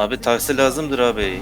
Abi taksi lazımdır abi.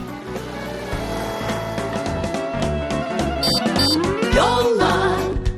Yolla,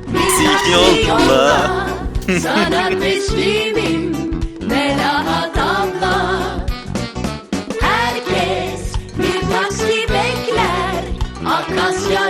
bizi yolla. Sana teslimim Melahat abla Herkes bir taksi bekler Akasya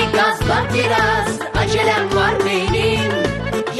Taksici gazla biraz Acelem var benim.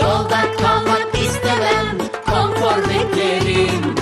Yolda kalmak istemem Konfor beklerim.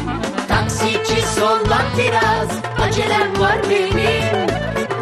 Taksici solla biraz Acelem var benim.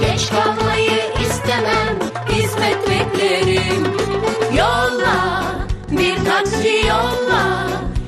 Geç kalmayı istemem Hizmet beklerim. Yolla Bir taksi yolla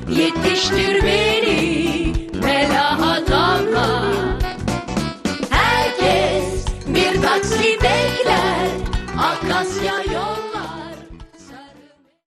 Yetiştir beni Melahat abla Herkes bir taksi bekler Akasya yollar